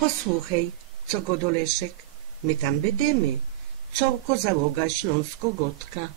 Posłuchaj, co Godoleszek, my tam będziemy. Całko załoga Śląsko-Gotka.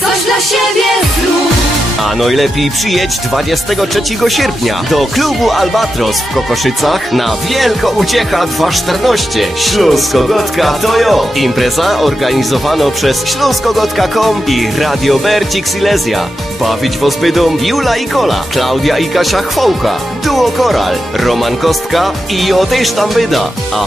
Coś dla siebie zrób. A najlepiej przyjedź 23 sierpnia do klubu Albatros w Kokoszycach na Wielko Uciecha 214 Śląsko-Gotka to jo! Impreza organizowana przez śląskogotka.com i Radio Bercik Silesia. Bawić was będą Jula i Kola, Klaudia i Kasia Chwołka, Duo Koral, Roman Kostka i Otejż tam byda. A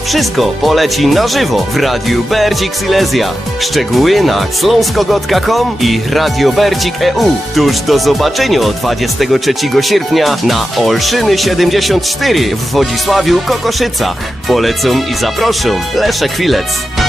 wszystko poleci na żywo w Radiu Bercik Silesia. Szczegóły na śląskogotka.com i Radio Bercik EU. Tuż do zobaczenia 23 sierpnia na Olszyny 74 w Wodzisławiu Kokoszycach. Polecą i zaproszą Leszek Chwilec.